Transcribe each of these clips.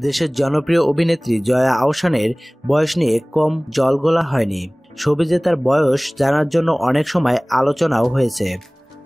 দেশের জনপ্রিয় অভিনেত্রী জয়া আহসানের বয়স নিয়ে কম জলগোলা হয়নি। ছবিতে তার বয়স জানার জন্য অনেক সময় আলোচনাও হয়েছে।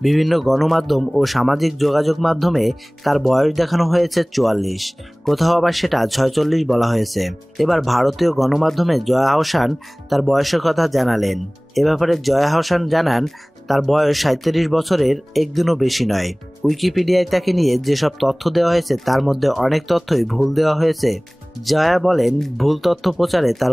বিভিন্ন গণমাধ্যম ও সামাজিক যোগাযোগ মাধ্যমে তার বয়স দেখানো হয়েছে চুয়াল্লিশ। কোথাও আবার সেটা ছয়চল্লিশ বলা হয়েছে। এবার ভারতীয় গণমাধ্যমে জয়া আহসান তার বয়সের কথা জানালেন। এ ব্যাপারে জয়া আহসান জানান তার বয়স সাঁত্রিশ বছরের একদিনও বেশি নয়। উইকিপিডিয়ায় তাকে নিয়ে যেসব তথ্য দেওয়া হয়েছে, তার মধ্যে অনেক তথ্যই ভুল দেওয়া হয়েছে। জয়া বলেন, ভুল তথ্য প্রচারে তার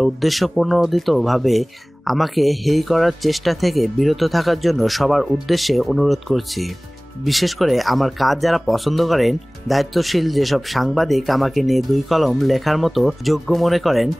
উদ্দেশ্য প্রণোদিতভাবে আমাকে হেই করার চেষ্টা থেকে বিরত থাকার জন্য সবার উদ্দেশ্যে অনুরোধ করছি। বিশেষ করে আমার কাজ যারা পছন্দ করেন, দায়িত্বশীল যেসব সাংবাদিক আমাকে নিয়ে দুই কলম লেখার মতো যোগ্য মনে করেন,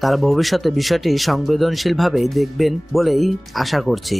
তারা ভবিষ্যতে বিষয়টি সংবেদনশীলভাবে দেখবেন বলেই আশা করছি।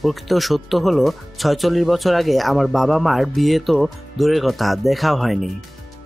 প্রকৃত সত্য হলো, ছয়চল্লিশ বছর আগে আমার বাবা মার বিয়ে তো দূরের কথা, দেখাও হয়নি।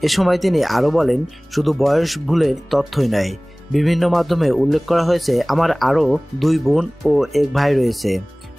এ সময় তিনি আরও বলেন, শুধু বয়স ভুলের তথ্যই নয় বিভিন্ন মাধ্যমে উল্লেখ করা হয়েছে, আমার আরও দুই বোন ও এক ভাই রয়েছে।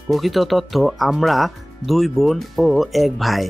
প্রকৃত তথ্য, আমরা দুই বোন ও এক ভাই।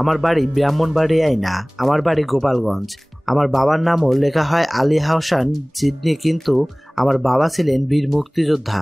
আমার বাড়ি ব্রাহ্মণবাড়িয়ায় না, আমার বাড়ি গোপালগঞ্জ। আমার বাবার নামও লেখা হয় আলী হাসান সিডনি কিন্তু আমার বাবা ছিলেন বীর মুক্তিযোদ্ধা,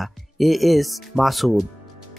এ এস মাসুদ।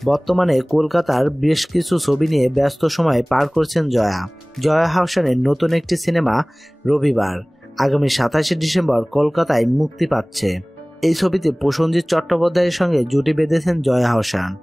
বর্তমানে কলকাতার বেশ কিছু ছবি নিয়ে ব্যস্ত সময় পার করছেন জয়া। জয়া হাসানের নতুন একটি সিনেমা, রবিবার, আগামী সাতাশে ডিসেম্বর কলকাতায় মুক্তি পাচ্ছে। এই ছবিতে প্রসঞ্জিৎ চট্টোপাধ্যায়ের সঙ্গে জুটি বেঁধেছেন জয়া হাসান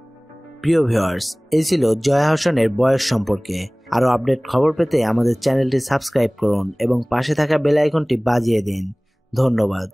প্রিয় ভিউয়ার্স, এই ছিল জয়া হাসানের বয়স সম্পর্কে। আরও আপডেট খবর পেতে আমাদের চ্যানেলটি সাবস্ক্রাইব করুন এবং পাশে থাকা বেল আইকনটি বাজিয়ে দিন। ধন্যবাদ।